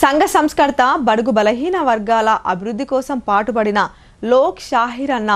సంఘ సంస్కర్త బడుగు బలహీన వర్గాల అభివృద్ధి కోసం పాటుపడిన లోక్ షాహిర్ అన్న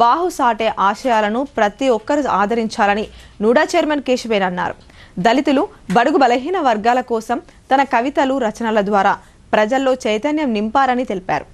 బాహుసాటే ఆశయాలను ప్రతి ఒక్కరు ఆదరించాలని నూడా చైర్మన్ కేశవేన్ అన్నారు. దళితులు బడుగు బలహీన వర్గాల కోసం తన కవితలు రచనల ద్వారా ప్రజల్లో చైతన్యం నింపారని తెలిపారు.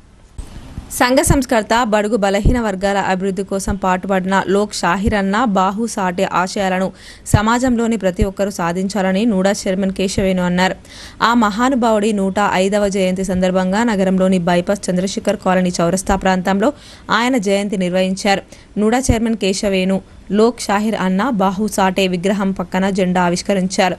సంఘ సంస్కర్త బడుగు బలహీన వర్గాల అభివృద్ధి కోసం పాటుపడిన లోక్ షాహిర్ అన్న బాహు సాటే ఆశయాలను సమాజంలోని ప్రతి ఒక్కరూ సాధించాలని నూడా చైర్మన్ కేశవేణు అన్నారు. ఆ మహానుభావుడి నూట ఐదవ జయంతి సందర్భంగా నగరంలోని బైపాస్ చంద్రశేఖర్ కాలనీ చౌరస్తా ప్రాంతంలో ఆయన జయంతి నిర్వహించారు. నూడా చైర్మన్ కేశవేణు లోక్ షాహిర్ అన్న బాహు సాటే విగ్రహం పక్కన జెండా ఆవిష్కరించారు.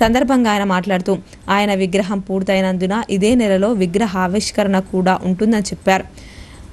సందర్భంగా ఆయన మాట్లాడుతూ ఆయన విగ్రహం పూర్తయినందున ఇదే నెలలో విగ్రహ ఆవిష్కరణ కూడా ఉంటుందని చెప్పారు.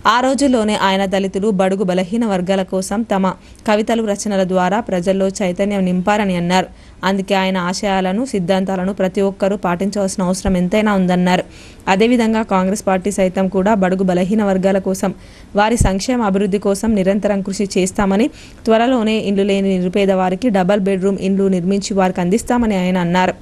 ఆ రోజుల్లోనే ఆయన దళితులు బడుగు బలహీన వర్గాల కోసం తమ కవితలు రచనల ద్వారా ప్రజల్లో చైతన్యం నింపారని అన్నారు. అందుకే ఆయన ఆశయాలను సిద్ధాంతాలను ప్రతి ఒక్కరూ పాటించవలసిన అవసరం ఎంతైనా ఉందన్నారు. అదేవిధంగా కాంగ్రెస్ పార్టీ సైతం కూడా బడుగు బలహీన వర్గాల కోసం వారి సంక్షేమ అభివృద్ధి కోసం నిరంతరం కృషి చేస్తామని త్వరలోనే ఇండ్లు లేని నిరుపేద వారికి డబల్ బెడ్రూమ్ ఇండ్లు నిర్మించి వారికి అందిస్తామని ఆయన అన్నారు.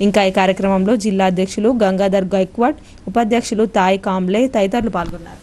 ఇంకా ఈ కార్యక్రమంలో జిల్లా అధ్యక్షులు గంగాధర్ గైక్వాడ్ ఉపాధ్యక్షులు తాయ్ కాంబ్లే తదితరులు పాల్గొన్నారు.